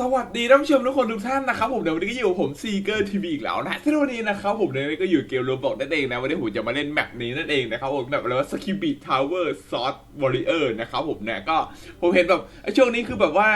สวัสดีท่านผู้ชมทุกคนทุกท่านนะครับผมเดี๋ยววันนี้ก็อยู่ผมซีเกอร์ทีวีอีกแล้วนะที่วันนี้นะครับผมเดี๋ยววันนี้ก็อยู่เกมโรบอกนั่นเองนะวันนี้ผมจะมาเล่นแมปนี้นั่นเองนะครับผมแบบอะไรว่าสกิบิทาวเวอร์ซอสวอริเออร์นะครับผมเนี่ยก็ผมเห็นแบบไอ้ช่วงนี้คือแบบว่า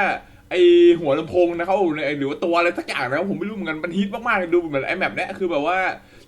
ไอหัวลำโพงนะครับผมหรือว่าตัวอะไรสักอย่างนะครับผมไม่รู้เหมือนกันมันฮิตมากๆดูเหมือนไอแมปเนี้ยคือแบบว่า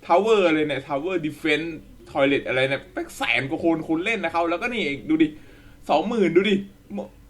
ทาวเวอร์อะไรเนี่ยทาวเวอร์ดิเฟนต์ทอยเลทอะไรเนี่ยแป๊กแสนกว่าคนคนเล่นนะครับแล้วก็นี่ดูดิสองหมื่นดูดิ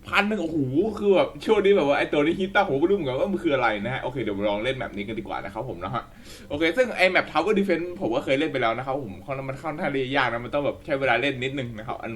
พันหนึ่งโอ้โหคือแบบช่วงนี้แบบว่าไอตัวนี้ฮิตตั้งผมก็ไม่รู้เหมือนกันว่ามันคืออะไรนะฮะโอเคเดี๋ยวมาลองเล่นแมปนี้กันดีกว่านะครับผมนะฮะโอเค ซึ่งไอแมป Tower Defense ผมก็เคยเล่นไปแล้วนะครับผมเขามันค่อนข้างที่จะยากนะมันต้องแบบใช้เวลาเล่นนิดนึงนะครับอัน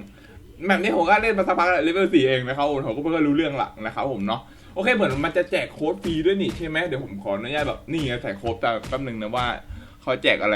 แมปนี้ผมก็เล่นมาสักพักเลเวลสี่เองนะครับผมผมก็เพิ่งรู้เรื่องหลักนะครับผมเนาะโอเคเหมือนมันจะแจกโค้ดฟรีด้วยนี่ใช่ไหมเดี๋ยวผมขออนุญาตแบบนี่ใส่โค้ดแต่แป๊บนึงนะว่าเขาแจกอะไร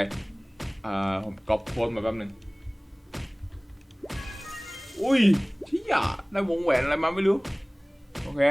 อ่าผมก๊อปโค้ดมาแป๊บนึง อุ้ยที่อยได้วงแหวนอะไรมาไม่รู้ โอเค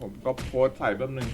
ผมก็โพสใส่แป๊บนึง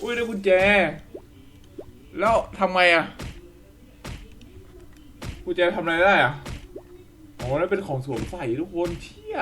อุ้ยได้กุญแจ แล้วทำไงอะกุญแจทำอะไรได้อะ อ๋อนั่นเป็นของสวมใส่ทุกคนเที่ย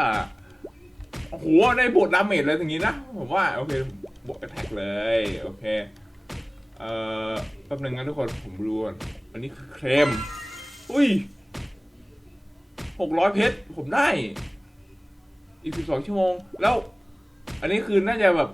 โอ้โหได้บทดาเมจเลยอย่างนี้นะ ผมว่า โอเคบทแท็กเลย โอเค เอ่อแป๊บนึงนะทุกคน ผมดูก่อนอันนี้คือเครม อุ้ย หกร้อยเพชรผมได้ อีกสิบสองชั่วโมง แล้ว อันนี้คือน่าจะแบบ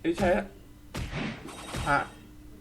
เอ้ใช้ฮะ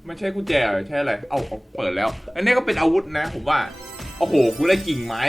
มันใช้กุญแจหรอใช้อะไร เอาเอาเปิดแล้ว อันนี้ก็เป็นอาวุธนะ ผมว่า โอ้โหกูได้กิ่งไม้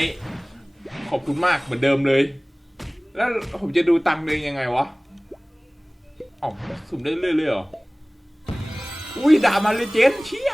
ขอบคุณมากเหมือนเดิมเลย แล้วผมจะดูตังค์เลยยังไงวะอ๋อสุ่มได้เรื่อยๆเลยเหรอ อุ้ยดามาเลยเจนเชี่ย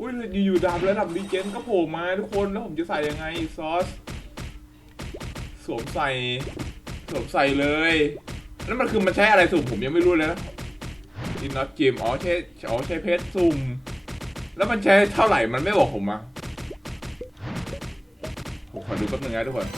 อุ้ยอยู่ๆดาบระดับลีเจนก็โผล่มาทุกคนแล้วผมจะใส่ยังไงซอสสวมใส่สวมใส่เลยแล้วมันคือมันใช้อะไรสุ่มผมยังไม่รู้เลยนะดินน็อตจิมอ๋อใช้อ๋อใช้เพชรสุ่ม แล้วมันใช้เท่าไหร่มันไม่บอกผมมาผมขอดูแป๊บนึงนะทุกคน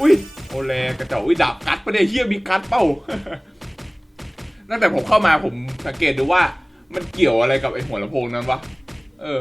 อุ้ยโอเลกระเจ้าอุ้ยดาบกัดปะเนี่ยเฮียมีกัดเป้าตั้งแต่ผมเข้ามาผมสังเกตดูว่ามันเกี่ยวอะไรกับไอหัวลำโพงนั้นวะ เออ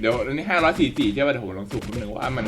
เดี๋ยวอันนี้ห้าร้อยสี่สี่ใช่ป่ะเดี๋ยวผมลองสุ่มแป๊บนึงว่ามัน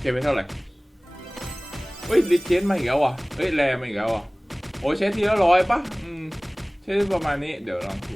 ใช้ไปเท่าไหร่เฮ้ยลิเจนมาอีกแล้วอะเฮ้ยแรมาอีกแล้วอะโอ้ยใช้ทีละร้อยป่ะอืมใช้ประมาณนี้เดี๋ยวลองดู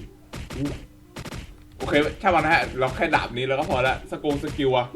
อู้โอเคช่างมันนะฮะเราแค่ดาบนี้แล้วก็พอละสกงสกิลอะ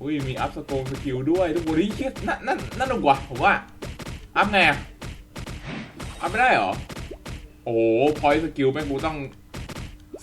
อุ้ยมีอัพสกงสกิลด้วยทุกคนนี่เชี่ยนั่นนั่นนั่นหนุกว่ะผมว่าอัพไงอะอัพไม่ได้เหรอโอ้พอยสกิลแม่งกูต้อง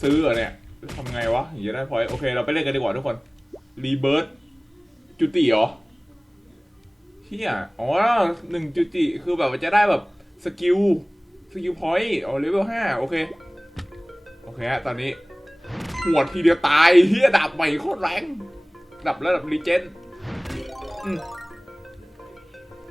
ซื้อเหรอเนี่ย ทำไงวะถึงจะได้พอยโอเค เราไปเล่นกันดีกว่าทุกคนรีเบิร์ตจุติเหรอเที่ยอ๋อหนึ่งจุจิคือแบบจะได้แบบสกิลสกิลพอยต์อ๋อเลเวลห้าโอเค โอเคฮะตอนนี้หวดทีเดียวตายเฮียดาบใหม่โคตรแรงดับระดับรีเจน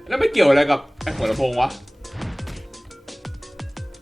แล้วไม่เกี่ยวอะไรกับไอ้หัวลำโพงวะ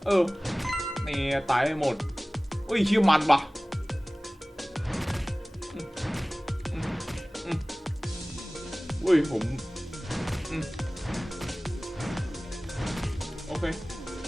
เออนี่ตายให้หมด อุ้ยชื่อมันปะ อุ้ยผมโอเค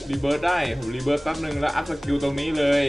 รีเบิร์ตได้ ผมรีเบิร์ตแป๊บนึงแล้วอัพสกิลตรงนี้เลย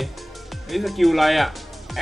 นี่สกิลอะไรอะ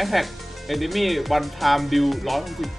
Attack Enemy One Time Deal ร้อยหกสิบ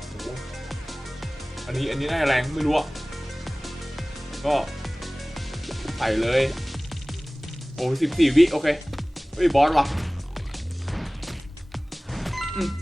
อันนี้อันนี้น่าจะแรงไม่รู้อะก็ใส่เลย โอ้สิบสี่วิโอเคเฮ้ยบอสว่ะ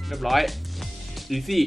เรียบร้อยอีซี่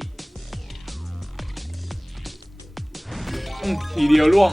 ทีเดียวล่วง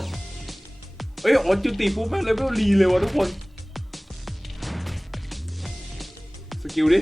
เอ้ยอ๋อจุติปุ๊บแม่งเลเวลรีเลยวะทุกคน สกิลดิ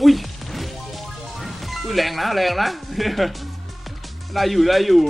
อุ้ย อุ้ยแรงนะแรงนะ ได้อยู่ได้อยู่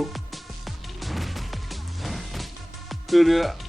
คือ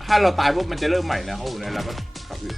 ถ้าเราตายปุ๊บมันจะเริ่มใหม่นะเขาบอกนะแล้วก็กลับอยู่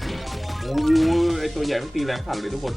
โอ้ยไอตัวใหญ่มันตีแรงสั่นเลยทุกคน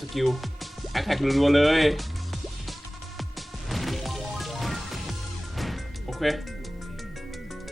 สกิล แอคแท็กรัวๆเลย โอเค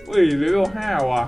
เฮ้ยเลเวลห้าว่ะ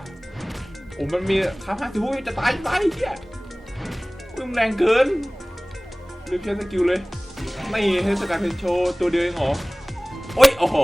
โอ้มันมีคาห้าสิบจะตายจะตายเฮียอุ้ยมันแรงเกินลืมใช้สกิลเลย ไม่ให้สกัดเทนโชตัวเดียวเองเหรอโอ้ย โอ้โห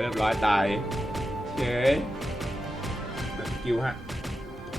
เรียบร้อยตายโอเคสกิลฮะ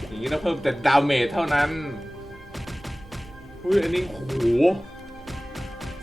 อย่างนี้ต้องเพิ่มแต่ดาเมจเท่านั้นอุ้ยอันนี้โห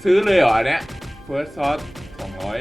ซื้อเลยเหรออันเนี้ยเฟิร์สซอสสองร้อย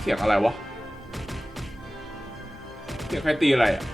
เสียงอะไรวะ เสียงใครตีอะไรอะ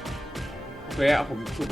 โอเคเอาผมสุ่ม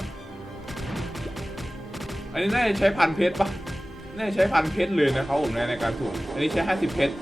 อันนี้น่าจะใช้พันเพชรปะน่าจะใช้พันเพชรเลยนะครับผมในในการสุ่มอันนี้ใช้ห้าสิบเพชร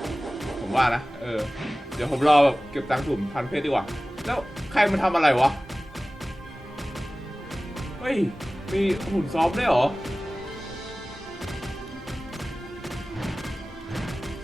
ผมว่านะ เออ เดี๋ยวผมรอแบบเก็บตังค์สุ่มพันเพชรดีกว่า แล้วใครมันทำอะไรวะ เฮ้ย มีหุ่นซ้อมด้เหรอ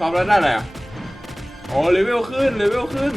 ซ้อมแล้วได้อะไรอะอ๋อเลเวลขึ้นเลเวลขึ้น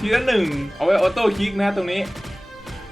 ทีละหนึ่งเอาไว้ออโต้คลิกนะตรงนี้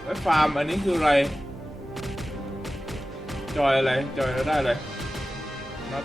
ไว้ฟาร์มอันนี้คืออะไร จอยอะไรจอยแล้วได้อะไรน็อต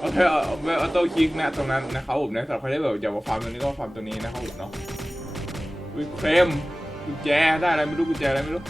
โอเคเอาไว้ออโต้คลิกนะตรงนั้นนะครับผมนะสำหรับใครที่แบบอยากมาฟาร์มตรงนี้ก็ฟาร์มตรงนี้นะครับผมเนาะวิเครมกุญแจได้อะไรไม่รู้กุญแจอะไรไม่รู้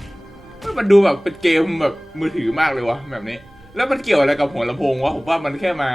มันดูแบบเป็นเกมแบบมือถือมากเลยวะแบบนี้ แล้วมันเกี่ยวอะไรกับหัวลำโพงวะผมว่ามันแค่มา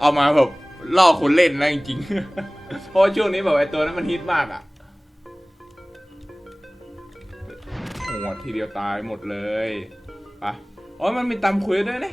เอามาแบบล่อคนเล่นนะจริงๆเพราะช่วงนี้แบบไอ้ตัวนั้นมันฮิตมากอะโหทีเดียวตายหมดเลยไปอ๋อมันมีตามคุยด้วยนี่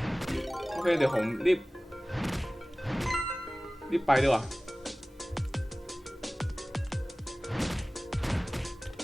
โอเคเดี๋ยวผมรีบ รีบไปดีกว่า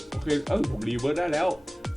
โอเคเออผมรีเวิร์สได้แล้ว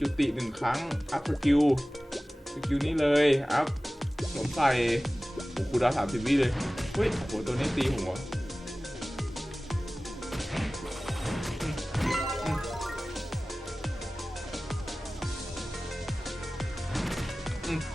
จุติหนึ่งครั้ง อัพสกิล สกิลนี้เลย อัพ สวมใส่โอ้คูดาสามสิบวิเลย เฮ้ย โห ตัวนี้ตีผมว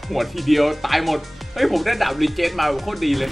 หัวทีเดียวตายหมด เฮ้ย ผมได้ดาบรีเจนมาโคตรดีเลย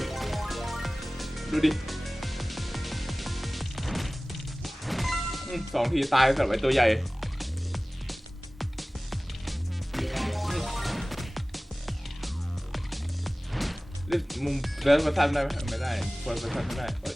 ดูดิสองทีตายสำหรับไอตัวใหญ่ เดินประทันได้ไหมไม่ได้เฟิร์นประทันไม่ได้เอ้ย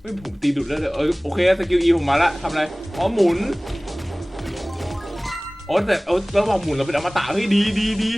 เฮ้ยผมตีดุดแล้วเลยเออโอเคสกิลอีผมมาละทำอะไรอ๋อหมุนอ๋อแต่เอาระหว่างหมุนเราเป็นอมตะเฮ้ยดีดีดี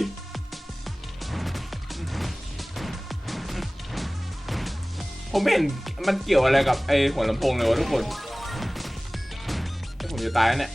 ผมเห็นมันเกี่ยวอะไรกับไอหัวลำโพงเลยวะทุกคนไอผมจะตายแล้วเนี่ย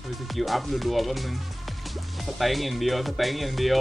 เฮ้ยสกิลอัพรัวๆแป๊บนึง สเต็งอย่างเดียวสเต็งอย่างเดียว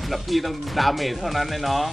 สำหรับพี่ต้องดาเมจเท่านั้นนะน้อง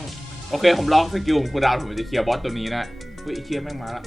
โอเคผมล็อกสกิลของคูดาวผมจะเคลียร์บอสตัวนี้นะเฮ้ยไอเคลียร์แม่งมาละ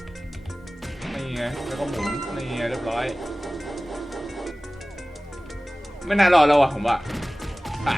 นี่ไงแล้วก็หมุนนี่ไงเรียบร้อย ไม่น่ารอแล้ววะผมว่าอะ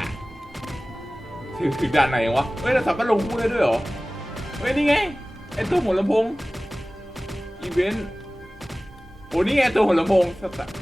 ถึงถึงด่านไหนวะเฮ้ยเราสามารถลงคู่ได้ด้วยเหรอเฮ้ยนี่ไงไอตัวหัวลำโพงอีเวนต์โอ้นี่ไงตัวหัวลำโพงสัตว์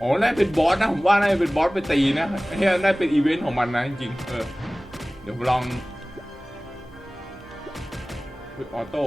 อ๋อน่าจะเป็นบอสนะผมว่าน่าจะเป็นบอสไปตีนะเฮ้ยน่าจะเป็นอีเวนต์ของมันนะจริงๆเออเดี๋ยวลองออโต้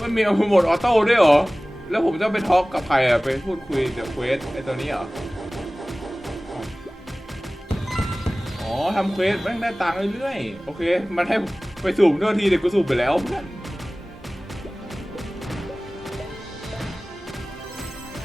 มันมีอาโหมดออโต้ด้วยเหรอ แล้วผมจะไปทอล์กกับใครอะไปพูดคุยกับเควสไอตัวนี้เหรอ อ๋อทำเควสแม่งได้ตังค์เรื่อยๆ โอเค มันให้ไปสูบด้วยทีเดี๋ยวกูสูบไปแล้วเพื่อน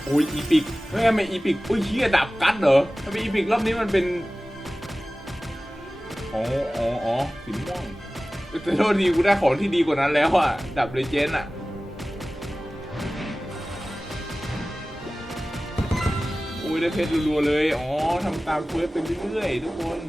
อ้ยอีพิกเฮ้ยทำไมอีพิกอุ้ยเฮียดับกัดเหรอทำไมอีพิกรอบนี้มันเป็นอ๋ออ๋ออ๋อสีม่วงแต่โทษทีกูได้ของที่ดีกว่านั้นแล้วอะดับเลเจนอะโอ้ยได้เพชรรัวๆเลยอ๋อทำตามเควสไปเรื่อยๆทุกคน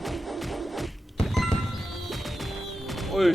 โอ้ย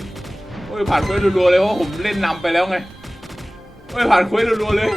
โอ้ยผ่านเควสรัวๆเลยเพราะผมเล่นนำไปแล้วไงโอ้ยผ่านเควสรัวๆเลย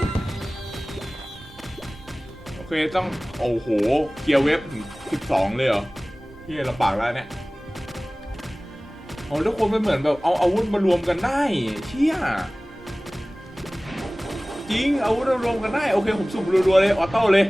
เคต้องโอ้โหเคลียร์เว็บถึงสิบสองเลยเหรอที่ลำบากแล้วเนี่ยโอ้ทุกคนมันเหมือนแบบเอาอาวุธมารวมกันได้เชี่ยจริงอาวุธมารวมกันได้โอเคผมสุ่มรัวๆเลยออโต้เลย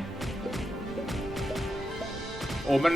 โอ้มัน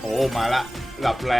โอ้มาละดับแร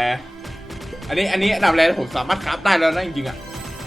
อันนี้อันนี้ดับแรผมสามารถคราฟได้แล้วนะจริงๆอะ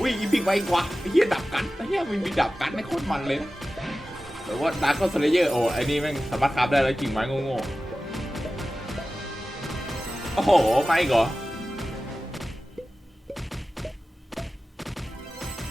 อุ้ยอีพิกไว้กว่าไอ้เหี้ยดับกันเหี้ยมันมีดับกันไม่โคตรมันเลยนะ แต่ว่าดาร์กสเลเยอร์โอ้ไอ้นี่แม่งสามารถคราฟได้แล้วกิ่งไม้โง่ๆโอ้โหไม่อีกเหรอ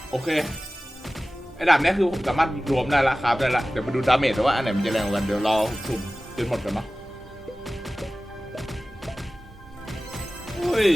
โอเคไอ้ดาบเนี้ยคือผมสามารถรวมได้ละคราฟได้ละเดี๋ยวมาดูดาเมจแต่ว่าอันไหนมันจะแรงกว่ากันเดี๋ยวรอสุ่มจนหมดกันเนาะเฮ้ย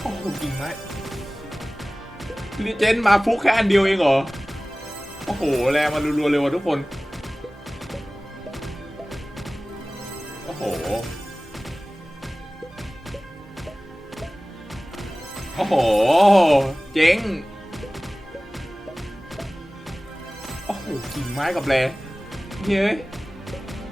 โอ้โหกิ่งไม้ ลีเจนมาฟุกแค่อันเดียวเองเหรอ โอ้โห แรงมารัวๆเลยว่ะทุกคน โอ้โห โอ้โห เจ๋งโอ้โห กิ่งไม้กับแรเฮ้ย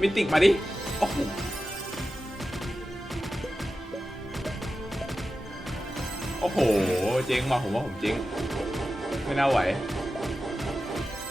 มิติกมาดิ โอ้โห โอ้โห เจ๊งมาผมว่าผมเจ๊งไม่น่าไหว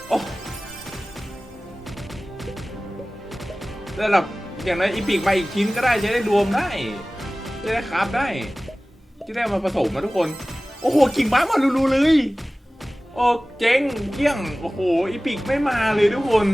โอ้ระดับอย่างน้อยอีพิกมาอีกชิ้นก็ได้จะได้รวมได้ จะได้คราฟได้จะได้มาผสมมาทุกคน โอ้โห กิ่งไม้มารูๆเลย โอ้เจ๊งเกี้ยง โอ้โห อีพิกไม่มาเลยทุกคน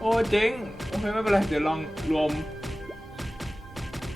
โอ้เจ๊ง โอเคไม่เป็นไร เดี๋ยวลองรวม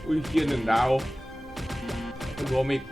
อุ้ยเกียร์หนึ่งดาวรวมอีก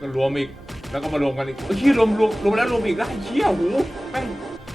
ก็รวมอีก แล้วก็มารวมกันอีกเฮียรวมรวมรวมแล้วรวมอีกได้เชี่ยโหแม่ง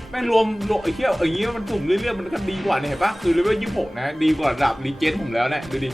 แม่งรวมรวมไอ้เชี่ยอย่างเงี้ยมันสุ่มเรื่อยๆมันก็ดีกว่าเนี่ยเห็นปะคือเลเวลยี่สิบหกนะ ดีกว่าระดับรีเจนผมแล้วเนี่ยดูดิ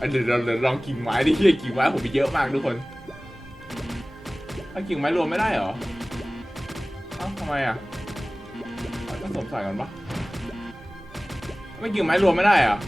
อันเดี๋ยวเราลองกิ่งไม้ดิเฮียกิ่งไม้ผมมีเยอะมากทุกคนถ้ากิ่งไม้รวมไม่ได้เหรอเอ้าทำไมอะเอาต้องสงสัยกันปะไม่กิ่งไม้รวมไม่ได้อะ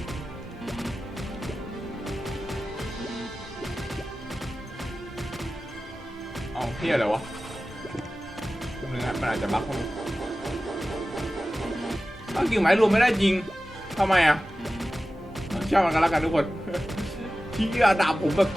เียอะไรวะคุณนึงนะมันอาจจะบั๊กคนเอากิ่งไม้รวมไม่ได้จริงทำไมอะเชื่อมันกันแล้วกันทุกคนที่ดาบผมแบบ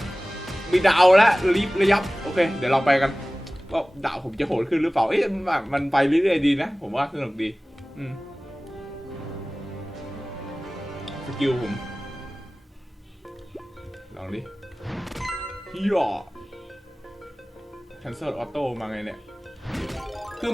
มีดาวแล้วรีบระยับ โอเค เดี๋ยวเราไปกันว่าดาบผมจะโหดขึ้นหรือเปล่า เอ๊ะมันแบบมันไปเรื่อยๆดีนะ ผมว่าสนุกดี อืมสกิลผม ลองดิฮีย cancel auto มาไงเนี่ย คือ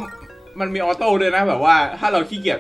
มันมีออโต้ด้วยนะแบบว่าถ้าเราขี้เกียจ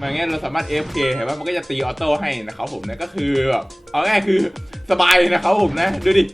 มาเงี้ยเราสามารถ AFK เห็นว่ามันก็จะตีออโต้ให้นะครับผมนะก็คือแบบเอาง่ายคือสบายนะครับผมนะดูดิ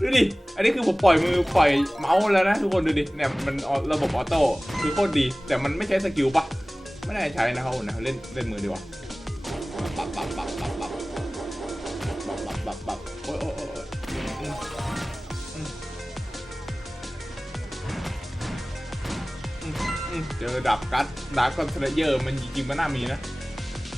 ดูดิ อันนี้คือผมปล่อยมือปล่อยเมาส์แล้วนะทุกคนดูดิ เนี่ยมันระบบออโต้คือโคตรดี แต่มันไม่ใช้สกิลปะไม่ได้ใช้นะครับผมนะเล่นเล่นมือดีกว่า อืมเจอดับกัดดาร์กคอนเทเยอร์มันจริงๆมันน่ามีนะ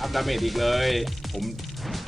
อัพดาเมจอีกเลย ผม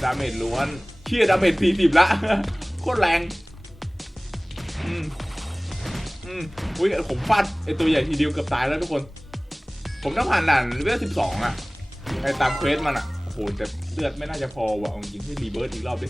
ดาเมจล้วน เชี่ยดาเมจสี่สิบละ โคตรแรง อืม อืมอุ้ยผมฟาดไอตัวใหญ่ทีเดียวเกือบตายแล้วทุกคน ผมต้องผ่านด่านเลเวลสิบสองอะไอตามเควสมันอะโอ้โห แต่เลือดไม่น่าจะพอว่ะเอาจริงให้รีเบิร์ตอีกรอบดิ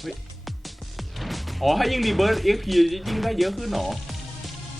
เฮ้ย อ๋อให้ยิ่งรีเบิร์ตเอ็กพียิ่งได้เยอะขึ้นหรอ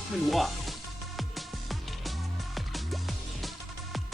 ไม่รู้อะ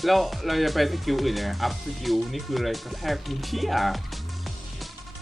แล้วเราจะไปสกิลอื่นยังไง อัพสกิลนี่คืออะไรกระแทกพื้นที่อะ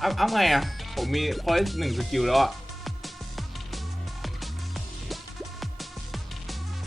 อัพอัพไงอะ ผมมีพอยต์หนึ่งสกิลแล้วอะ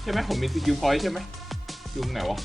ใช่ไหมผมมีสกิลพอยต์ใช่ไหมอยู่ตรงไหนวะ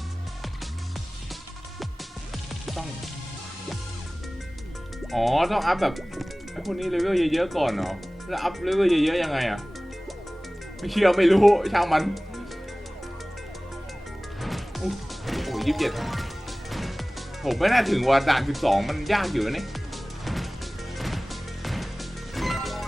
ต้อง อ๋อ ต้องอัพแบบไอ้พวกนี้เลเวลเยอะๆก่อนเหรอ แล้วอัพเลเวลเยอะๆยังไงอะ ไม่เชื่อไม่รู้ช่างมันอ ยยี่สิบเจ็ดผมไม่น่าถึงว่าด่านสิบสองมันยากอยู่นะี่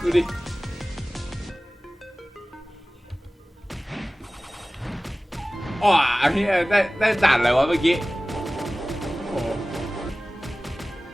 ดูดิอ๋ออันนี้ได้ได้ด่านอะไรวะเมื่อกี้โอ้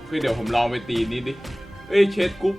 คือเดี๋ยวผมลองไปตีนี้ดิ เอ้ยเชดกรุ๊ป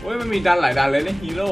เฮ้ยมันมีด่านหลายด่านเลยนะฮีโร่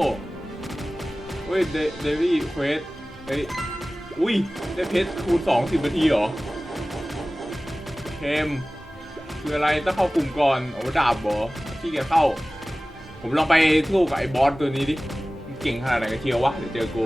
เฮ้ยเดเดวี่เควสเฮ้ย อุ้ย ได้เพชรคูณสองสิบนาทีเหรอเคมคืออะไรต้องเข้ากลุ่มก่อนโอ้ดาบเหรอที่แกเข้า ผมลองไปสู้กับไอ้บอสตัวนี้ดิเก่งขนาดไหนกันเชียววะเดี๋ยวเจอกู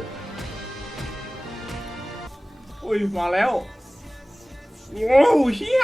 อุ้ยมาแล้วโว้เชี่ย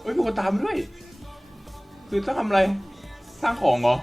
เฮ้ยมีคนตามด้วย คือต้องทำอะไร สร้างของเหรอ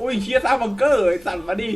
อ้ยเชียสร้างบังเกอร์ไอ้สั่นมาดิ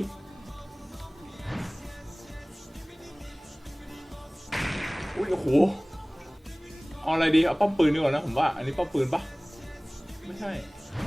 อุ้ยโอ้โหเอาอะไรดีเอาป้อมปืนดีกว่านะผมว่า อันนี้ป้อมปืนปะไม่ใช่อ,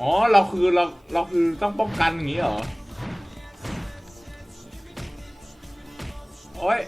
อ๋อเราคือเราเราคือต้องป้องกันอย่างนี้เหรอโอ้ย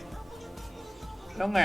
แล้วไง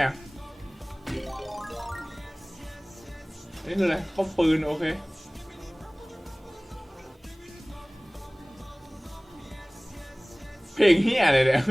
นี่คืออะไรป้อมปืนโอเค เพลงเฮียอะไรเนี่ย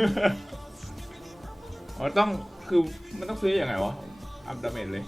อ๋อต้องคือมันต้องซื้ออยังไงวะ อัพดาเมจเลย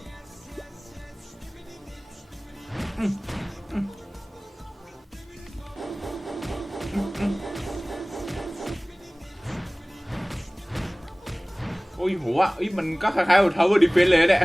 โอ้ยโหว่ะเอ้ยมันก็คล้ายๆกับ Tower Defense เลยเนี่ย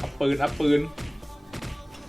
อัพปืนอัพปืน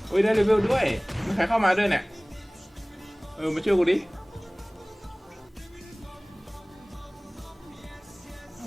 โอ้ยได้เลเวลด้วยมีใครเข้ามาด้วยเนี่ย ออมาช่วยกูดิ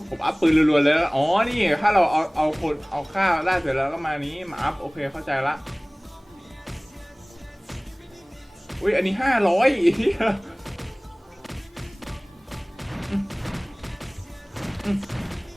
ผมอัพปืนรัวๆเลยอ๋อ นี่ ถ้าเราเอาเอาคนเอาค่าได้เสร็จแล้วก็มานี้มาอัพโอเคเข้าใจละ อุ้ยอันนี้ห้าร้อย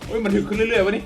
อุ้ยมันถึงขึ้นเรื่อยๆวะนี่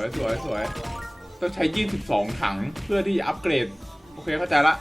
วยสวยสวยต้องใช้22ถังเพื่อที่จะอัปเกรด โอเคเข้าใจละ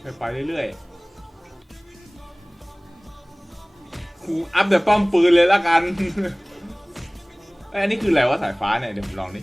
ไปไปเรื่อยๆครูอัพแต่ป้อมปืนเลยละกันเอ้อันนี้คืออะไรวะสายฟ้าเนี่ยเดี๋ยวผมลองดิ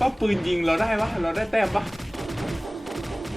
ป้อมปืนยิงเราได้ปะเราได้แต้มปะ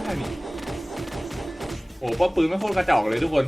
ได้นี่โอ้ป้อมปืนไม่โคตรกระจอกเลยทุกคน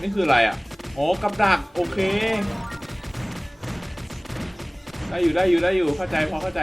นนี้คืออะไรอะอ๋อกับดักโอเค ได้อยู่ได้อยู่ได้อยู่เข้าใจพอเข้าใจ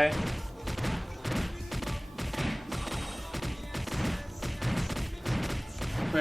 โอเค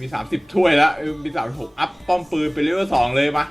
มี 30 ถ้วยแล้วมี 36 อัพป้อมปืนเป็นเลเวล2เลยมา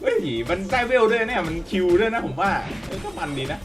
เฮ้ยมันได้เวลด้วยเนี่ย มันคิวด้วยนะผมว่าเออก็มันดีนะ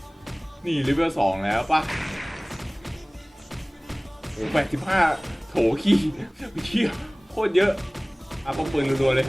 นี่เลเวล2แล้วป่ะโอ้แปดสิบห้า โถขี้ขี้โคตรเยอะอะป้อมปืนรัวๆเลย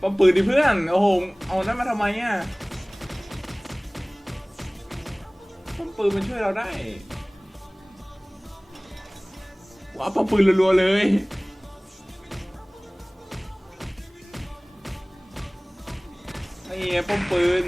ป้อมปืนดิเพื่อน โอ้โห เอานั้นมาทำไมอะป้อมปืนมันช่วยเราได้ว้าป้อมปืนรัวๆเลยนี่ไงป้อมปืน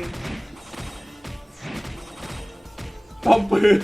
ป้อมปืน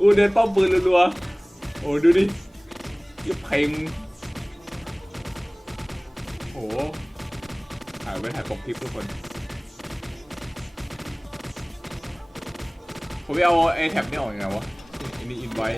อูเดินป้อมปืนรัวๆโอ้ดูดิยิบเพลงโอ้ถ่ายไว้ถ่ายปกคลิปทุกคน ผมไปเอาไอแท็บนี่ออกยังไงวะอันนี้อินไว้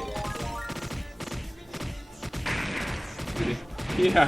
ดูดิเฮีย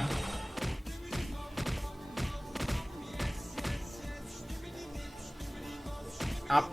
อัพ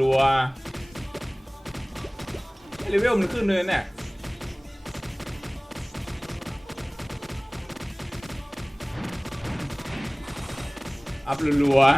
รัวๆ เลเวลมันขึ้นเลยเนี่ยอัพรัวๆ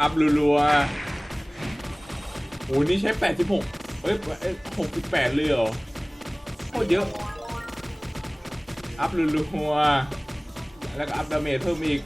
อัพรัวๆโอ้นี่ใช้ 86เฮ้ยเอ้ย68 เลยเหรอโคตรเยอะ อัพรัวๆแล้วก็อัพดาเมจเพิ่มอีก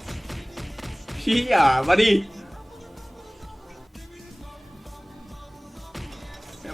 เชี่ยมาดิ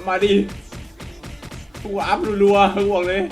มาดิกูอัพรัวๆกูบอกเลย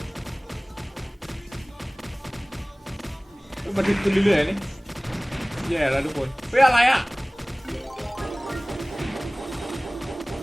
มันถึงขึ้นเรื่อยๆนี่แย่แล้วทุกคนเฮ้ยอะไรอะ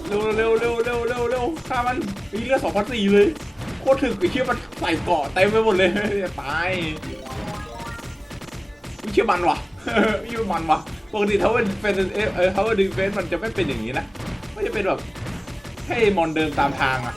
เร็วเร็วเร็วเร็วเร็วเร็วฆ่ามันมีเลือดสองพันสี่เลยโคตรถึกไอ้เชี่ยมันใส่เกาะเต็มไปหมดเลยตายไอ้เชี่ยมันว่ะไอ้เชี่ยมันว่ะปกติทาเวอร์เฟนเออเออทาเวอร์ดีเฟนมันจะไม่เป็นอย่างนี้นะมันจะเป็นแบบ ให้มอนเดินตามทางอะ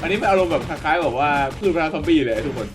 อันนี้เป็นอารมณ์แบบคล้ายๆแบบว่าพืชพันธุ์ซอมบี้เลยทุกคน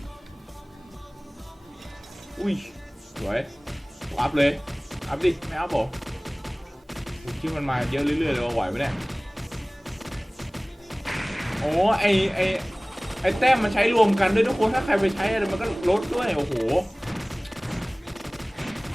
อุ้ยสวยอัพเลย อัพดิ ไม่อัพเหรอผมคิดมันมาเยอะเรื่อยๆเลยว่าไหวไหมเนี่ย โอ้ไอไอไอแต้มมันใช้รวมกันด้วยทุกคน ถ้าใครไปใช้อะไรมันก็ลดด้วย โอ้โห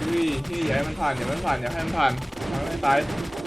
นี่นี่อย่าให้มันผ่านอย่าให้มันผ่านอย่าให้มันผ่านทำให้ตาย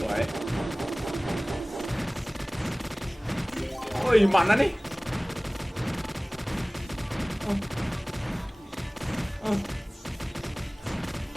สวย เฮ้ยมันนะนี่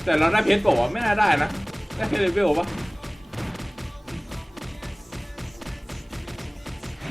แต่เราได้เพชรบอกว่าไม่น่าได้นะ ได้แค่เลเวลปะ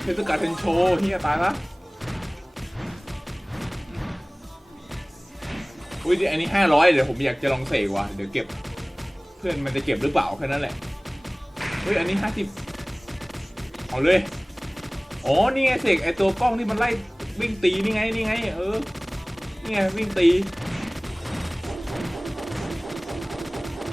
เพชรสกัดเทนโชเฮียตายละอุ้ยอันนี้ห้าร้อยเดี๋ยวผมอยากจะลองเสกว่ะเดี๋ยวเก็บ เพื่อนมันจะเก็บหรือเปล่าแค่นั้นแหละฮ้ยอันนี้ห้าสิบเอาเลย อ๋อ นี่ไงเสกไอตัวกล้องที่มันไล่วิ่งตีนี่ไง นี่ไง เออ นี่ไงวิ่งตี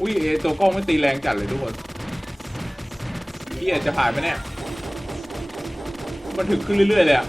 อุ้ยไอตัวกล้องไม่ตีแรงจัดเลยทุกคนพี่อาจจะผ่านไหมเนี่ย มันถึงขึ้นเรื่อยๆเลยอะ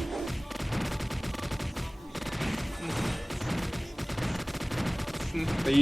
อืมตี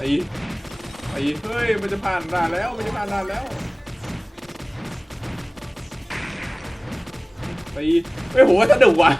ตีตีเฮ้ย มันจะผ่านด่านแล้ว มันจะผ่านด่านแล้ว ตีเฮ้ยโหสนุกว่ะ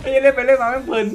ไอ้เหี้ยเล่นไปเล่นมาแม่งเพลิน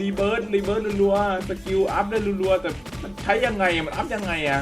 รีเบิร์ดรีเบิร์ดรัวๆสกิลอัพได้รัวๆแต่มันใช้ยังไงมันอัพยังไงอะ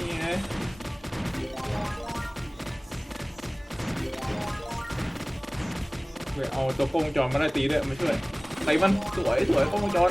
นี่ไงเฮ้ยเอาตัวกล้องจรมาได้ตีด้วยมาช่วยตีมันสวยสวยกล้องจร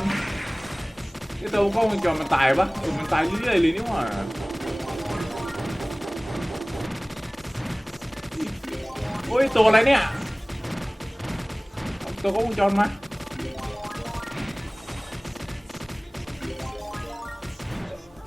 ไอ้ตัวกล้องจรมันตายปะมันตายเรื่อยๆเลยนี่หว่า โอ้ยตัวอะไรเนี่ยตัวกล้งวงจรมา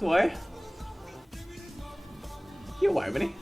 สวยเที่ยวไหวไหมนี่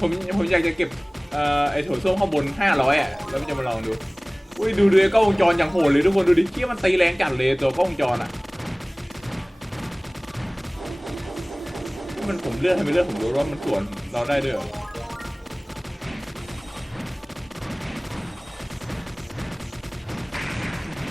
ผมผมอยากจะเก็บเอ่อไอ้โถส้วมข้างบน500อะแล้วมันจะมาลองดูอุ้ยดูดูกล้องวงจรอย่างโหดเลยทุกคนดูดิเที่ยมันตีแรงจัดเลยตัวกล้องวงจรอะ มันผมเลือกให้มันเลือกผมรู้ว่ามันสวนเราได้ด้วย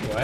สวย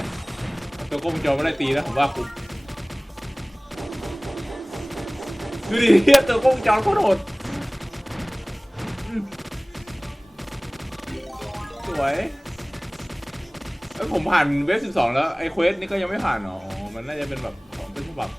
เอาตัวกล้งจรไม่ได้ตีแล้วผมว่าคุ้มดูดิเหี้ยตัวกล้งจโคตรโหดสวยเอ้ยผมผ่านเวฟสิบสองแล้วไอ้เควสนี่ก็ยังไม่ผ่านอ๋อมันน่าจะเป็นแบบของต้นฉบับ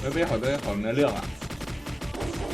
ไม่ไม่ขอตัวของเนื้อเรื่องอะ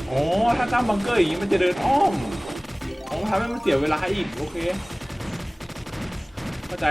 อ๋อถ้าตั้งบังเกอร์อย่างนี้มันจะเดินอ้อมอ๋อทำให้มันเสียเวลาอีก โอเค เข้าใจ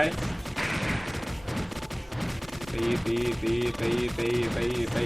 ตีตีตีตีตีตีตี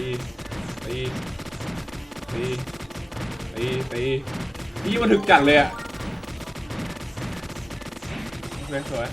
ตีตีตีตีพี่มันถึกจัดเลยอะโอเคสวย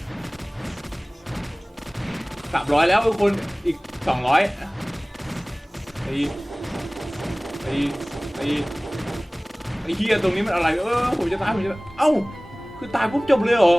สามร้อยแล้วทุกคนอีกสองร้อย ตีตีตีไอ้เฮียตรงนี้มันอะไรเออผมจะตายผมจะเอ้าคือตายปุ๊บจบเลยเหรอ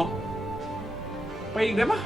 ไปอีกได้ปะ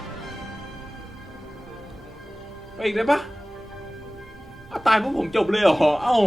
ไปอีกได้ปะาตายปุ๊บผมจบเลยเหรอเอ้า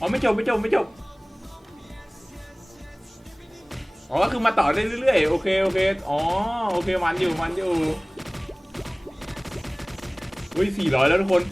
อ๋อไม่จบไม่จบไม่จบอ๋อก็คือมาต่อได้เรื่อยๆ โอเค โอเค อ๋อ โอเค มันอยู่ มันอยู่ อุ้ยสี่ร้อยแล้วทุกคน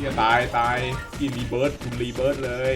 เฮียตายตายกินรีเบิร์ดคุณรีเบิร์ดเลย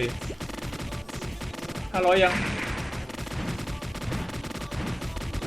ห้าร้อยยัง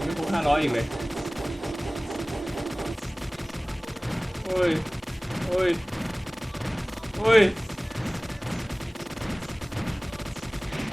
ไม่ครบห้าร้อยอีกเลยโอ้ยโอ้ยโอ้ย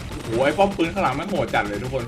โอ้โหไอ้ป้อมปืนข้างหลังแม่งโหดจัดเลยทุกคน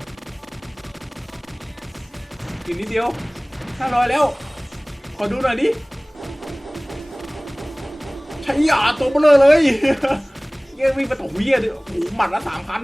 กินนิดเดียวห้าร้อยแล้ว ขอดูหน่อยดิ ใช้ยาตัวเบลอเลยเงี้ยวิ่งไปตกเหี้ยดิโอ้โหหมัดละสามพัน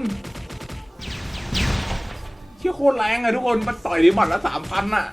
เชี่ยโคตรแรงอะทุกคน มันต่อยดิหมัดละสามพันอะ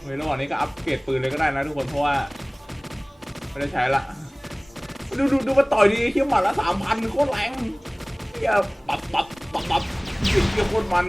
เฮ้ยระหว่างนี้ก็อัปเกรดปืนเลยก็ได้นะทุกคนเพราะว่าไม่ได้ใช้ละ ดูดูดูมันต่อยดิเชี่ยหมัดละสามพันโคตรแรงเชี่ยปับปับปับปับเชี่ยโคตรมัน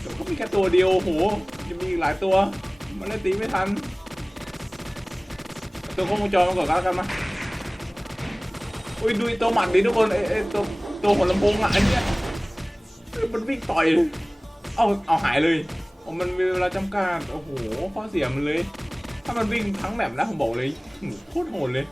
แต่ก็มีแค่ตัวเดียวโอ้โหยังมีอีกหลายตัว มันเลยตีไม่ทัน ตัวกล้องวงจรมาก่อนก็แล้วกันมาอุ้ยดูตัวหมัดดิทุกคนไอ้ไอ้ตัวตัวหัวลำโพงอะอันเนี้ยมันวิ่งต่อยเลยเอาเอาหายเลยเอมันมีเวลาจำกัดโอ้โหข้อเสียมันเลย ถ้ามันวิ่งทั้งแบบนะผมบอกเลยโอ้โหโคตรโหดเลย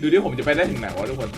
ดูดิผมจะไปได้ถึงไหนวะทุกคน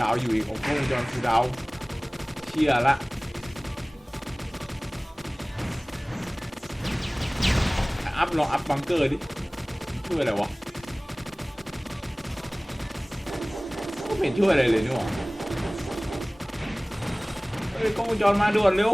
ดาวอยู่อีกโอ้โหวงจรคูดาวเชี่ยละอัพลองอัพบังเกอร์ดิช่วยอะไรวะก็ไม่เห็นช่วยอะไรเลยนี่หว่าเฮ้ยกล้องวงจรมาด่วนเร็ว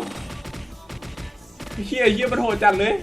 เฮียเฮียมันโหดจัดเลย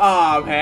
อ่าแพ้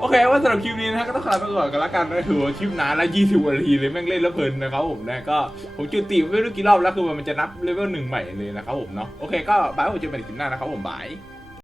โอเคว่าสำหรับคลิปนี้นะฮะก็ต้องขอลาไปก่อนกันละกันนะถือว่าคลิปนานละ20นาทีเลยแม่งเล่นแล้วเพลินนะครับผมนะก็ผมจุติไม่รู้กี่รอบแล้วคือมันจะนับเลเวลหนึ่งใหม่เลยนะครับผมเนาะโอเคก็บายผมจะไปในคลิปหน้านะครับผมบาย